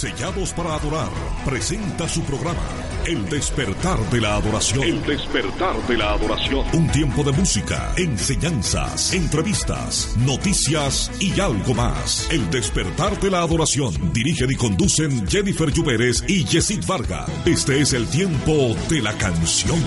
Sellados para adorar presenta su programa El despertar de la adoración. El despertar de la adoración. Un tiempo de música, enseñanzas, entrevistas, noticias y algo más. El despertar de la adoración. Dirigen y conducen Jennifer Lluveres y Yesid Vargas. Este es el tiempo de la canción.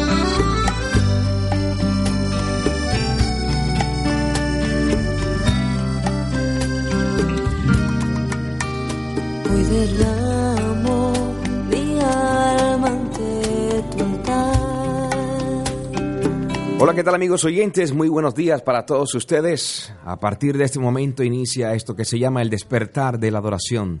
Tal amigos oyentes? Muy buenos días para todos ustedes. A partir de este momento inicia esto que se llama el despertar de la adoración.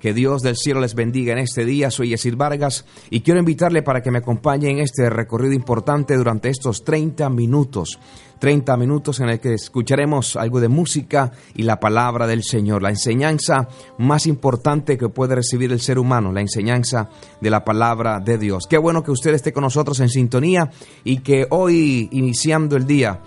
Que Dios del cielo les bendiga en este día. Soy Yesir Vargas y quiero invitarle para que me acompañe en este recorrido importante durante estos 30 minutos. 30 minutos en el que escucharemos algo de música y la palabra del Señor, la enseñanza más importante que puede recibir el ser humano, la enseñanza de la palabra de Dios. Qué bueno que usted esté con nosotros en sintonía y que hoy, iniciando el día,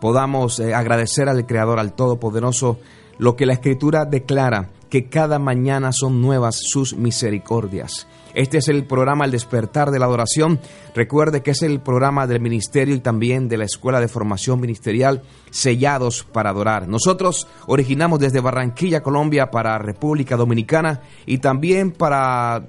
podamos eh, agradecer al Creador, al Todopoderoso, lo que la Escritura declara, que cada mañana son nuevas sus misericordias. Este es el programa El despertar de la adoración. Recuerde que es el programa del ministerio y también de la Escuela de Formación Ministerial Sellados para Adorar. Nosotros originamos desde Barranquilla, Colombia, para República Dominicana y también para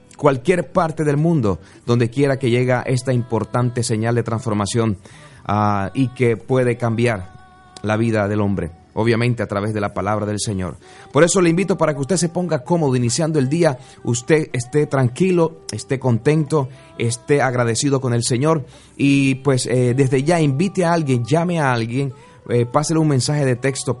cualquier parte del mundo donde quiera que llegue esta importante señal de transformación ah, y que puede cambiar la vida del hombre obviamente a través de la palabra del Señor. Por eso le invito para que usted se ponga cómodo iniciando el día, usted esté tranquilo, esté contento, esté agradecido con el Señor y pues eh, desde ya invite a alguien, llame a alguien, eh, pásele un mensaje de texto,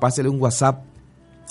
pásele un WhatsApp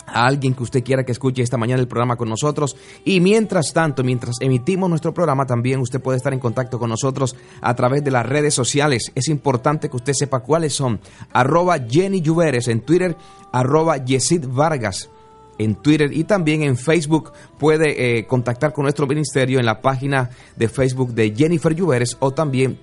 a alguien que usted quiera que escuche esta mañana el programa con nosotros. Y mientras tanto, mientras emitimos nuestro programa, también usted puede estar en contacto con nosotros a través de las redes sociales. Es importante que usted sepa cuáles son. Arroba Jenny Lluveres en Twitter, arroba Yesid Vargas en Twitter y también en Facebook puede eh, contactar con nuestro ministerio en la página de Facebook de Jennifer Lluveres o también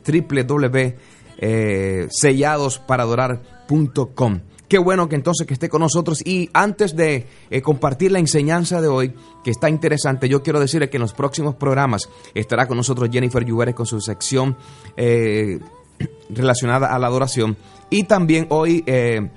www.selladosparaadorar.com. Qué bueno que entonces que esté con nosotros. Y antes de eh, compartir la enseñanza de hoy, que está interesante, yo quiero decirle que en los próximos programas estará con nosotros Jennifer Lluveres con su sección eh, relacionada a la adoración. Y también hoy eh,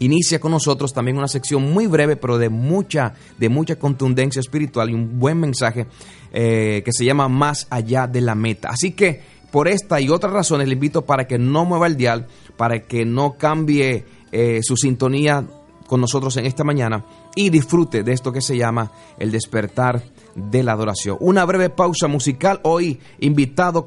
inicia con nosotros también una sección muy breve, pero de mucha, de mucha contundencia espiritual y un buen mensaje que se llama Más allá de la meta. Así que por esta y otras razones le invito para que no mueva el dial, para que no cambie eh, su sintonía con nosotros en esta mañana y disfrute de esto que se llama el despertar de la adoración. Una breve pausa musical. Hoy invitado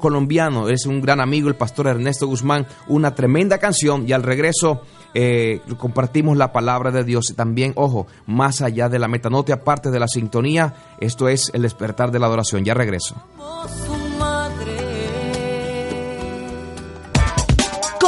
colombiano, es un gran amigo, el pastor Ernesto Guzmán, una tremenda canción y al regreso eh, compartimos la palabra de Dios. También, ojo, más allá de la metanote, aparte de la sintonía, esto es el despertar de la adoración. Ya regreso.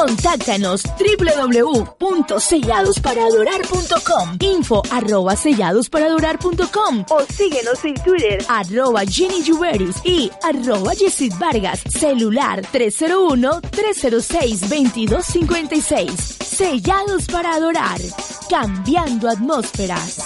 Contáctanos www.selladosparadorar.com info arroba selladosparadorar.com o síguenos en Twitter arroba Jenny Juveris y arroba Yesid Vargas celular 301-306-2256 Sellados para Adorar cambiando atmósferas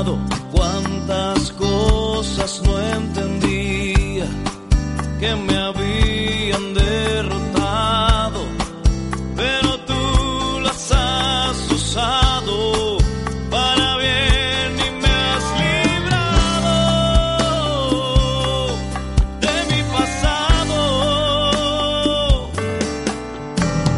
lado.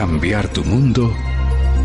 cambiar tu mundo,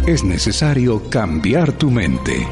es necesario cambiar tu mente.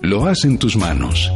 Lo hacen tus manos.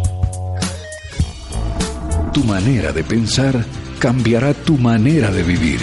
Tu manera de pensar cambiará tu manera de vivir.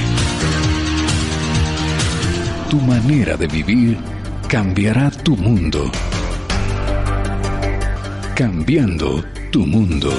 Tu manera de vivir cambiará tu mundo. Cambiando tu mundo.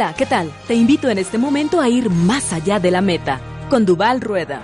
Hola, ¿qué tal? Te invito en este momento a ir más allá de la meta con Duval Rueda.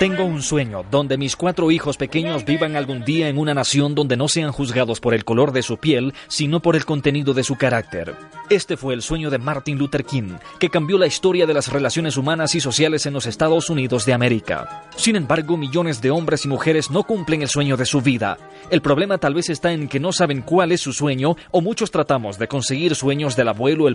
Tengo un sueño donde mis cuatro hijos pequeños vivan algún día en una nación donde no sean juzgados por el color de su piel, sino por el contenido de su carácter. Este fue el sueño de Martin Luther King, que cambió la historia de las relaciones humanas y sociales en los Estados Unidos de América. Sin embargo, millones de hombres y mujeres no cumplen el sueño de su vida. El problema tal vez está en que no saben cuál es su sueño o muchos tratamos de conseguir sueños del abuelo, el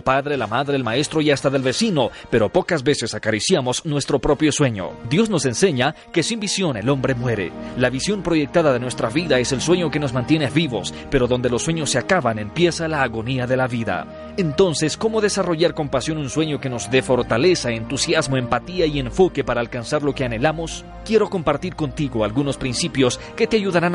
padre, la madre, el maestro y hasta del vecino, pero pocas veces acariciamos nuestro propio sueño. Dios nos enseña que sin visión el hombre muere. La visión proyectada de nuestra vida es el sueño que nos mantiene vivos, pero donde los sueños se acaban empieza la agonía de la vida. Entonces, ¿cómo desarrollar con pasión un sueño que nos dé fortaleza, entusiasmo, empatía y enfoque para alcanzar lo que anhelamos? Quiero compartir contigo algunos principios que te ayudarán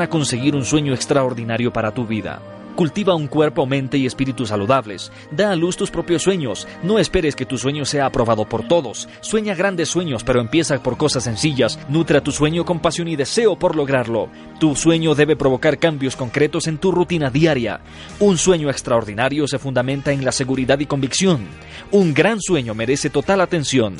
a conseguir un sueño extraordinario para tu vida. Cultiva un cuerpo, mente y espíritu saludables. Da a luz tus propios sueños. No esperes que tu sueño sea aprobado por todos. Sueña grandes sueños, pero empieza por cosas sencillas. Nutra tu sueño con pasión y deseo por lograrlo. Tu sueño debe provocar cambios concretos en tu rutina diaria. Un sueño extraordinario se fundamenta en la seguridad y convicción. Un gran sueño merece total atención.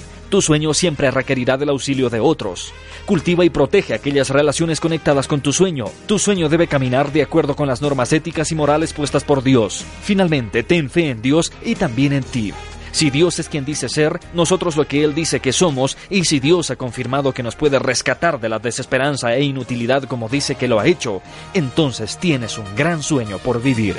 Tu sueño siempre requerirá del auxilio de otros. Cultiva y protege aquellas relaciones conectadas con tu sueño. Tu sueño debe caminar de acuerdo con las normas éticas y morales puestas por Dios. Finalmente, ten fe en Dios y también en ti. Si Dios es quien dice ser, nosotros lo que Él dice que somos, y si Dios ha confirmado que nos puede rescatar de la desesperanza e inutilidad como dice que lo ha hecho, entonces tienes un gran sueño por vivir.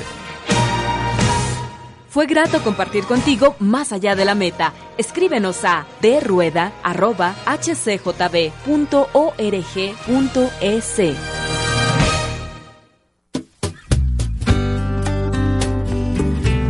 Fue grato compartir contigo más allá de la meta. Escríbenos a drueda.hcjb.org.es.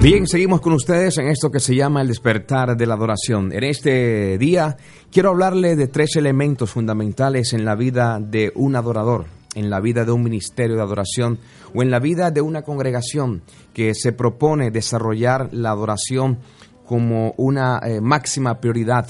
Bien, seguimos con ustedes en esto que se llama el despertar de la adoración. En este día quiero hablarle de tres elementos fundamentales en la vida de un adorador, en la vida de un ministerio de adoración o en la vida de una congregación que se propone desarrollar la adoración como una eh, máxima prioridad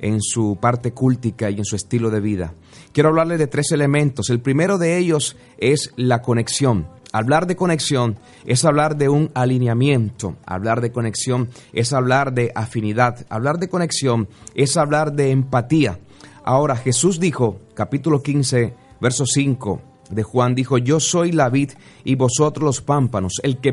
en su parte cúltica y en su estilo de vida. Quiero hablarle de tres elementos. El primero de ellos es la conexión. Hablar de conexión es hablar de un alineamiento, hablar de conexión es hablar de afinidad, hablar de conexión es hablar de empatía. Ahora Jesús dijo, capítulo 15, verso 5 de Juan, dijo, yo soy la vid y vosotros los pámpanos, el que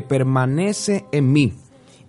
permanece en mí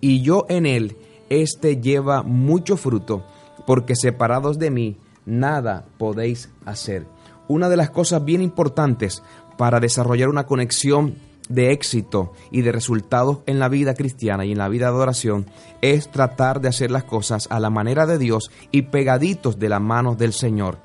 y yo en él, éste lleva mucho fruto, porque separados de mí, nada podéis hacer. Una de las cosas bien importantes para desarrollar una conexión de éxito y de resultados en la vida cristiana y en la vida de adoración es tratar de hacer las cosas a la manera de Dios y pegaditos de las manos del Señor.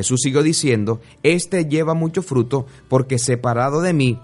Jesús siguió diciendo, este lleva mucho fruto porque separado de mí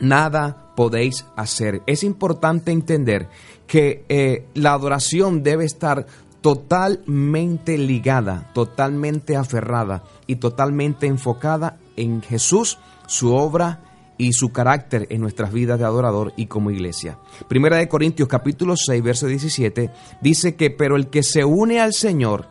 nada podéis hacer. Es importante entender que eh, la adoración debe estar totalmente ligada, totalmente aferrada y totalmente enfocada en Jesús su obra y su carácter en nuestras vidas de adorador y como iglesia. Primera de Corintios capítulo 6, verso 17 dice que pero el que se une al Señor,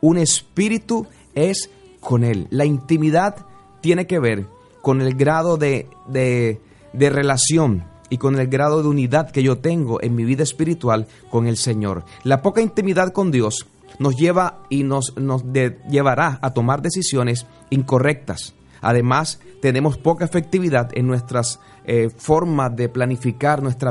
un espíritu es con él. La intimidad tiene que ver con el grado de, de, relación y con el grado de unidad que yo tengo en mi vida espiritual con el Señor. La poca intimidad con Dios nos lleva y nos, nos llevará a tomar decisiones incorrectas. Además, tenemos poca efectividad en nuestras eh, formas de planificar nuestra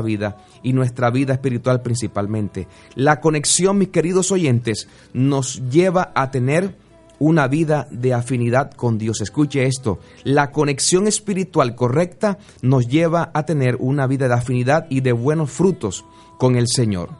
vida y nuestra vida espiritual principalmente. La conexión, mis queridos oyentes, nos lleva a tener una vida de afinidad con Dios. Escuche esto, la conexión espiritual correcta nos lleva a tener una vida de afinidad y de buenos frutos con el Señor.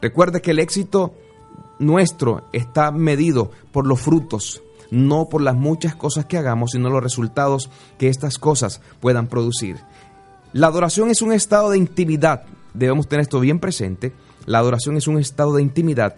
Recuerde que el éxito nuestro está medido por los frutos no por las muchas cosas que hagamos, sino los resultados que estas cosas puedan producir. La adoración es un estado de intimidad, debemos tener esto bien presente, la adoración es un estado de intimidad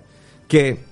que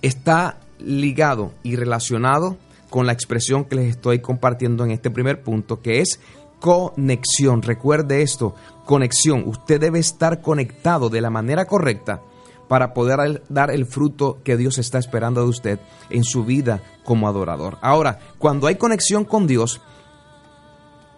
está ligado y relacionado con la expresión que les estoy compartiendo en este primer punto, que es conexión. Recuerde esto, conexión. Usted debe estar conectado de la manera correcta para poder dar el fruto que Dios está esperando de usted en su vida como adorador. Ahora, cuando hay conexión con Dios,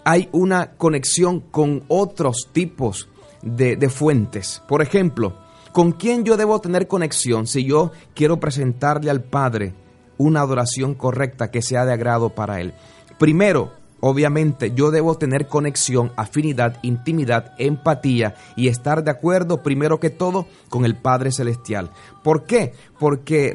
hay una conexión con otros tipos de, de fuentes. Por ejemplo, ¿con quién yo debo tener conexión si yo quiero presentarle al Padre una adoración correcta que sea de agrado para Él? Primero, Obviamente yo debo tener conexión, afinidad, intimidad, empatía y estar de acuerdo primero que todo con el Padre Celestial. ¿Por qué? Porque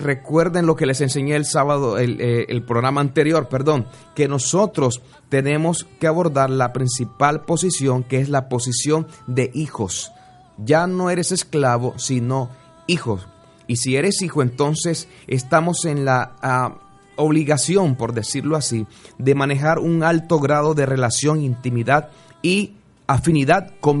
recuerden lo que les enseñé el sábado, el, eh, programa anterior, perdón, que nosotros tenemos que abordar la principal posición que es la posición de hijos. Ya no eres esclavo, sino hijos. Y si eres hijo, entonces estamos en la... ah, obligación, por decirlo así, de manejar un alto grado de relación, intimidad y afinidad con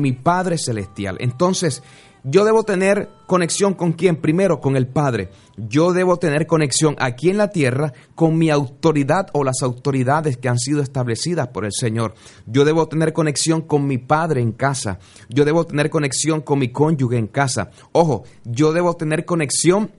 mi Padre Celestial. Entonces, yo debo tener conexión con quién? Primero, con el Padre. Yo debo tener conexión aquí en la tierra con mi autoridad o las autoridades que han sido establecidas por el Señor. Yo debo tener conexión con mi Padre en casa. Yo debo tener conexión con mi cónyuge en casa. Ojo, yo debo tener conexión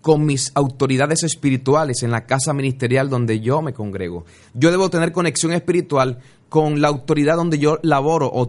con mis autoridades espirituales en la casa ministerial donde yo me congrego. Yo debo tener conexión espiritual con la autoridad donde yo laboro o,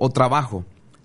o- trabajo.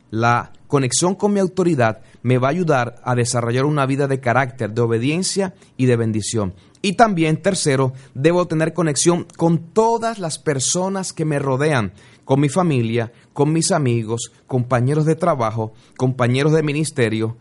La conexión con mi autoridad me va a ayudar a desarrollar una vida de carácter, de obediencia y de bendición. Y también, tercero, debo tener conexión con todas las personas que me rodean, con mi familia, con mis amigos, compañeros de trabajo, compañeros de ministerio.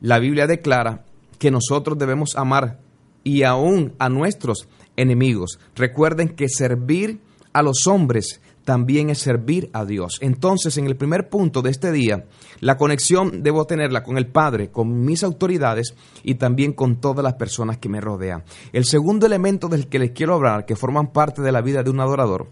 La Biblia declara que nosotros debemos amar y aún a nuestros enemigos. Recuerden que servir a los hombres también es servir a Dios. Entonces, en el primer punto de este día, la conexión debo tenerla con el Padre, con mis autoridades y también con todas las personas que me rodean. El segundo elemento del que les quiero hablar, que forman parte de la vida de un adorador,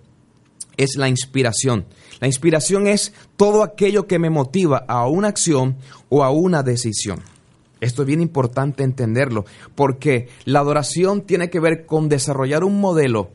es la inspiración. La inspiración es todo aquello que me motiva a una acción o a una decisión. Esto es bien importante entenderlo, porque la adoración tiene que ver con desarrollar un modelo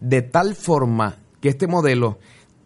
de tal forma que este modelo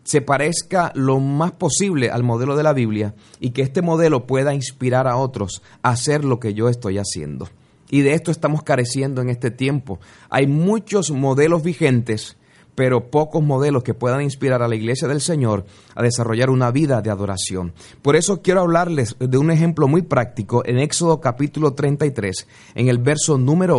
se parezca lo más posible al modelo de la Biblia y que este modelo pueda inspirar a otros a hacer lo que yo estoy haciendo. Y de esto estamos careciendo en este tiempo. Hay muchos modelos vigentes, pero pocos modelos que puedan inspirar a la iglesia del Señor a desarrollar una vida de adoración. Por eso quiero hablarles de un ejemplo muy práctico en Éxodo capítulo 33, en el verso número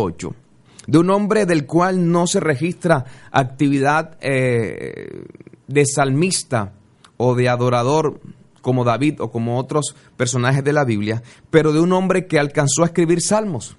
8, de un hombre del cual no se registra actividad eh, de salmista o de adorador como David o como otros personajes de la Biblia, pero de un hombre que alcanzó a escribir salmos.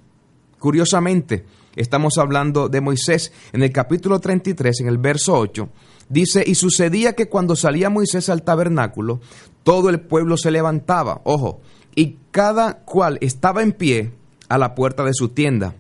Curiosamente, estamos hablando de Moisés en el capítulo 33, en el verso 8. Dice, y sucedía que cuando salía Moisés al tabernáculo, todo el pueblo se levantaba, ojo, y cada cual estaba en pie a la puerta de su tienda.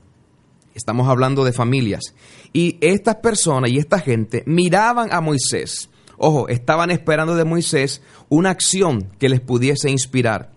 Estamos hablando de familias. Y estas personas y esta gente miraban a Moisés. Ojo, estaban esperando de Moisés una acción que les pudiese inspirar.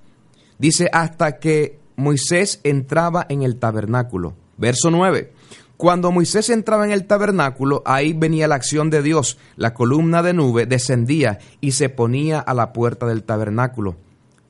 Dice, hasta que Moisés entraba en el tabernáculo. Verso 9. Cuando Moisés entraba en el tabernáculo, ahí venía la acción de Dios. La columna de nube descendía y se ponía a la puerta del tabernáculo.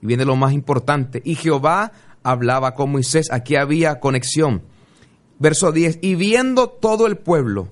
Y viene lo más importante. Y Jehová hablaba con Moisés. Aquí había conexión. Verso 10. Y viendo todo el pueblo,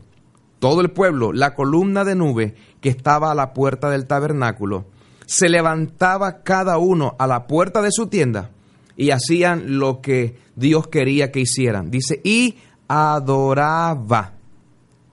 todo el pueblo, la columna de nube que estaba a la puerta del tabernáculo, se levantaba cada uno a la puerta de su tienda y hacían lo que Dios quería que hicieran. Dice, y adoraba.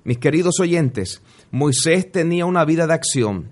Mis queridos oyentes, Moisés tenía una vida de acción,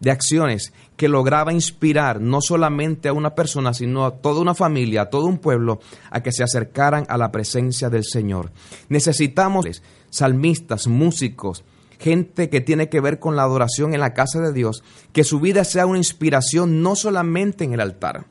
de acciones que lograba inspirar no solamente a una persona, sino a toda una familia, a todo un pueblo, a que se acercaran a la presencia del Señor. Necesitamos salmistas, músicos, gente que tiene que ver con la adoración en la casa de Dios, que su vida sea una inspiración no solamente en el altar,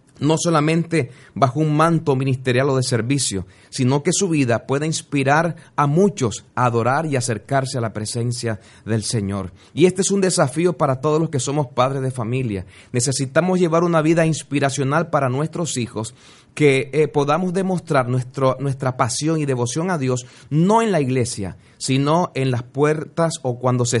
no solamente bajo un manto ministerial o de servicio, sino que su vida pueda inspirar a muchos a adorar y acercarse a la presencia del Señor. Y este es un desafío para todos los que somos padres de familia. Necesitamos llevar una vida inspiracional para nuestros hijos, que eh, podamos demostrar nuestro, nuestra pasión y devoción a Dios, no en la iglesia, sino en las puertas o cuando se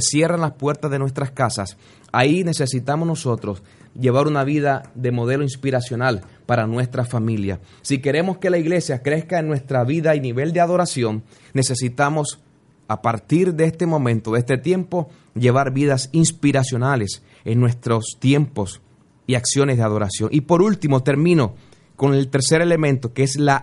cierran las puertas de nuestras casas, Ahí necesitamos nosotros llevar una vida de modelo inspiracional para nuestra familia. Si queremos que la iglesia crezca en nuestra vida y nivel de adoración, necesitamos a partir de este momento, de este tiempo, llevar vidas inspiracionales en nuestros tiempos y acciones de adoración. Y por último, termino con el tercer elemento, que es la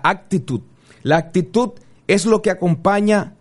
actitud. La actitud es lo que acompaña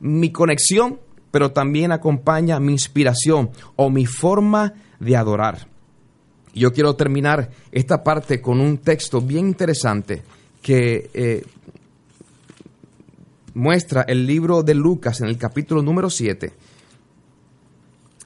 mi conexión, pero también acompaña mi inspiración o mi forma de adorar. Yo quiero terminar esta parte con un texto bien interesante que eh, muestra el libro de Lucas en el capítulo número 7.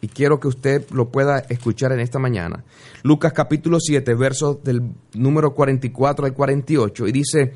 Y quiero que usted lo pueda escuchar en esta mañana. Lucas capítulo 7, versos del número 44 al 48. Y dice,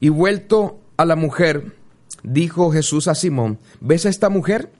y vuelto a la mujer, dijo Jesús a Simón, ¿ves a esta mujer?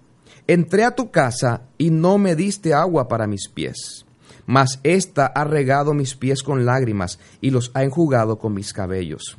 Entré a tu casa y no me diste agua para mis pies, mas ésta ha regado mis pies con lágrimas y los ha enjugado con mis cabellos.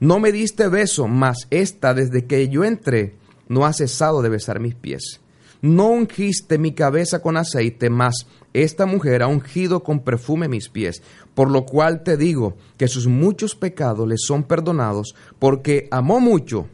No me diste beso, mas esta desde que yo entré no ha cesado de besar mis pies. No ungiste mi cabeza con aceite, mas esta mujer ha ungido con perfume mis pies, por lo cual te digo que sus muchos pecados le son perdonados, porque amó mucho,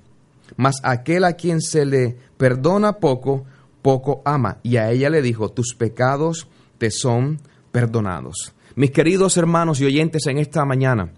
mas aquel a quien se le perdona poco, poco ama. Y a ella le dijo, tus pecados te son perdonados. Mis queridos hermanos y oyentes en esta mañana,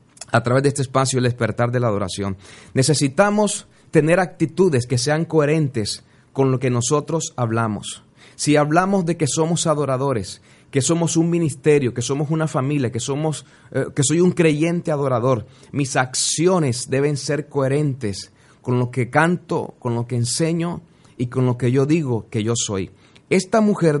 a través de este espacio, el despertar de la adoración. Necesitamos tener actitudes que sean coherentes con lo que nosotros hablamos. Si hablamos de que somos adoradores, que somos un ministerio, que somos una familia, que somos eh, que soy un creyente adorador, mis acciones deben ser coherentes con lo que canto, con lo que enseño y con lo que yo digo que yo soy. Esta mujer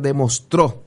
demostró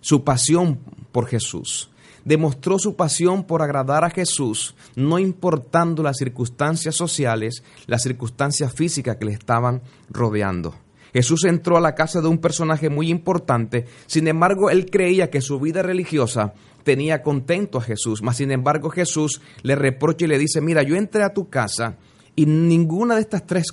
su pasión por Jesús demostró su pasión por agradar a Jesús, no importando las circunstancias sociales, las circunstancias físicas que le estaban rodeando. Jesús entró a la casa de un personaje muy importante, sin embargo él creía que su vida religiosa tenía contento a Jesús, mas sin embargo Jesús le reprocha y le dice, mira, yo entré a tu casa y ninguna de estas tres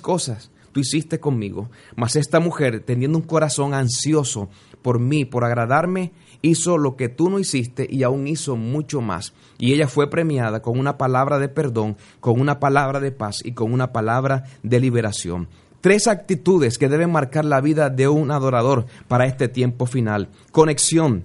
cosas tú hiciste conmigo, mas esta mujer, teniendo un corazón ansioso por mí, por agradarme, hizo lo que tú no hiciste y aún hizo mucho más. Y ella fue premiada con una palabra de perdón, con una palabra de paz y con una palabra de liberación. Tres actitudes que deben marcar la vida de un adorador para este tiempo final. Conexión,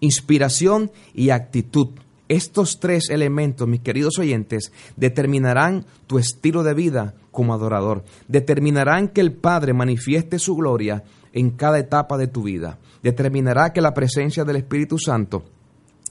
inspiración y actitud. Estos tres elementos, mis queridos oyentes, determinarán tu estilo de vida como adorador. Determinarán que el Padre manifieste su gloria en cada etapa de tu vida. Determinará que la presencia del Espíritu Santo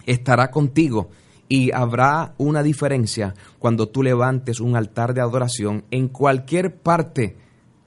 estará contigo y habrá una diferencia cuando tú levantes un altar de adoración en cualquier parte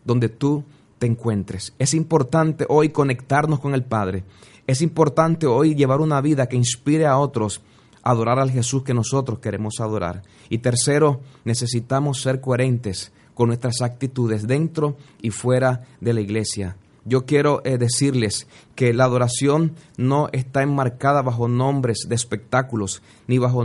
donde tú te encuentres. Es importante hoy conectarnos con el Padre. Es importante hoy llevar una vida que inspire a otros a adorar al Jesús que nosotros queremos adorar. Y tercero, necesitamos ser coherentes con nuestras actitudes dentro y fuera de la iglesia yo quiero eh, decirles que la adoración no está enmarcada bajo nombres de espectáculos, ni bajo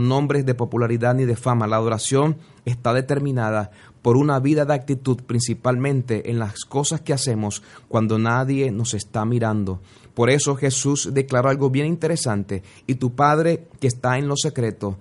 nombres de popularidad ni de fama. La adoración está determinada por una vida de actitud, principalmente en las cosas que hacemos cuando nadie nos está mirando. Por eso Jesús declaró algo bien interesante, y tu Padre que está en lo secreto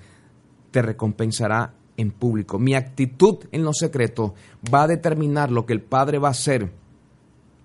te recompensará en público. Mi actitud en lo secreto va a determinar lo que el Padre va a hacer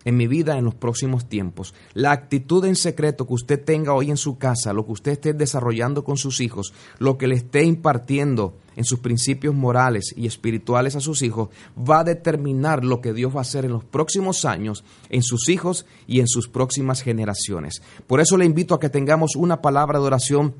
en mi vida en los próximos tiempos. La actitud en secreto que usted tenga hoy en su casa, lo que usted esté desarrollando con sus hijos, lo que le esté impartiendo en sus principios morales y espirituales a sus hijos, va a determinar lo que Dios va a hacer en los próximos años en sus hijos y en sus próximas generaciones. Por eso le invito a que tengamos una palabra de oración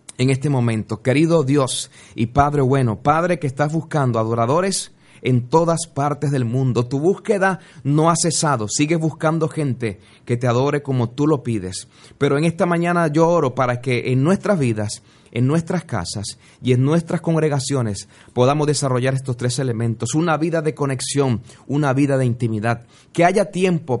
en este momento. Querido Dios y Padre bueno, Padre que estás buscando adoradores, en todas partes del mundo. Tu búsqueda no ha cesado. Sigues buscando gente que te adore como tú lo pides. Pero en esta mañana yo oro para que en nuestras vidas en nuestras casas y en nuestras congregaciones podamos desarrollar estos tres elementos, una vida de conexión, una vida de intimidad, que haya tiempo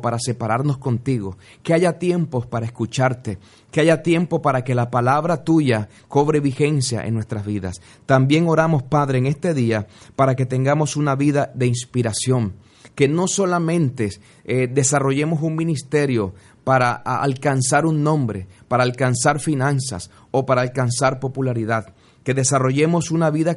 para separarnos contigo, que haya tiempo para escucharte, que haya tiempo para que la palabra tuya cobre vigencia en nuestras vidas. También oramos, Padre, en este día para que tengamos una vida de inspiración, que no solamente eh, desarrollemos un ministerio para alcanzar un nombre, para alcanzar finanzas o para alcanzar popularidad. Que desarrollemos una vida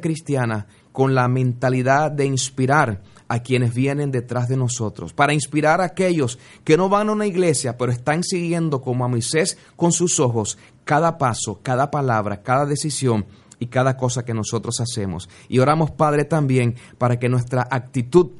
cristiana con la mentalidad de inspirar a quienes vienen detrás de nosotros, para inspirar a aquellos que no van a una iglesia, pero están siguiendo como a Moisés con sus ojos cada paso, cada palabra, cada decisión y cada cosa que nosotros hacemos. Y oramos, Padre, también para que nuestra actitud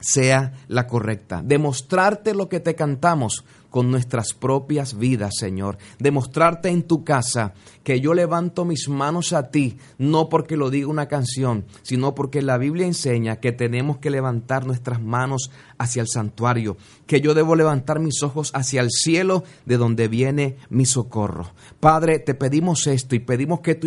sea la correcta. Demostrarte lo que te cantamos con nuestras propias vidas, Señor. Demostrarte en tu casa que yo levanto mis manos a ti, no porque lo diga una canción, sino porque la Biblia enseña que tenemos que levantar nuestras manos hacia el santuario, que yo debo levantar mis ojos hacia el cielo de donde viene mi socorro. Padre, te pedimos esto y pedimos que tu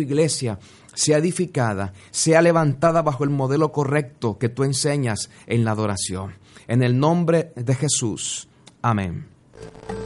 iglesia sea edificada, sea levantada bajo el modelo correcto que tú enseñas en la adoración. En el nombre de Jesús. Amén. Thank you.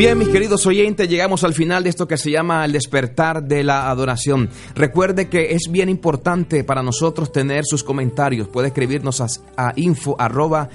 Bien, mis queridos oyentes, llegamos al final de esto que se llama el despertar de la adoración. Recuerde que es bien importante para nosotros tener sus comentarios. Puede escribirnos a, info arroba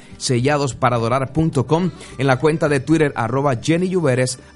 com en la cuenta de Twitter arroba Jenny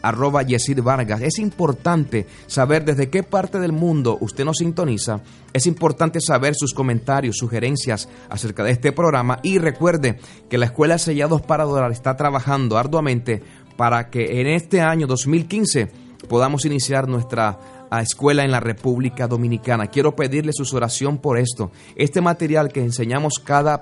arroba Yesid Vargas. Es importante saber desde qué parte del mundo usted nos sintoniza. Es importante saber sus comentarios, sugerencias acerca de este programa y recuerde que la Escuela Sellados para Adorar está trabajando arduamente para que en este año 2015 podamos iniciar nuestra ah, escuela en la República Dominicana. Quiero pedirle su oración por esto. Este material que enseñamos cada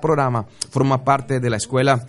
programa forma parte de la escuela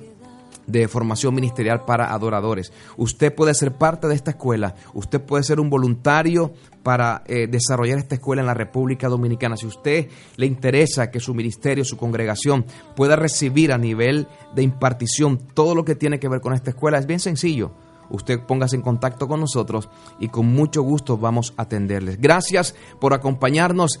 de formación ministerial para adoradores. Usted puede ser parte de esta escuela, usted puede ser un voluntario para eh, desarrollar esta escuela en la República Dominicana. Si usted le interesa que su ministerio, su congregación pueda recibir a nivel de impartición todo lo que tiene que ver con esta escuela, es bien sencillo. Usted póngase en contacto con nosotros y con mucho gusto vamos a atenderles. Gracias por acompañarnos.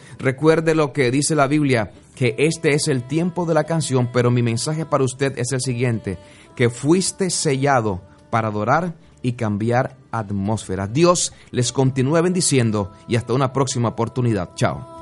Recuerde lo que dice la Biblia, que este es el tiempo de la canción, pero mi mensaje para usted es el siguiente, que fuiste sellado para adorar y cambiar atmósfera. Dios les continúe bendiciendo y hasta una próxima oportunidad. Chao.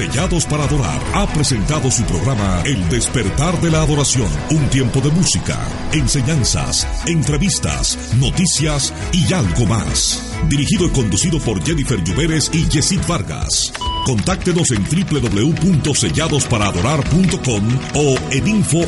Sellados para Adorar ha presentado su programa El despertar de la adoración, un tiempo de música, enseñanzas, entrevistas, noticias y algo más. Dirigido y conducido por Jennifer Lluveres y Yesid Vargas. Contáctenos en www.selladosparaadorar.com o en info.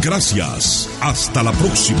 Gracias. Hasta la próxima.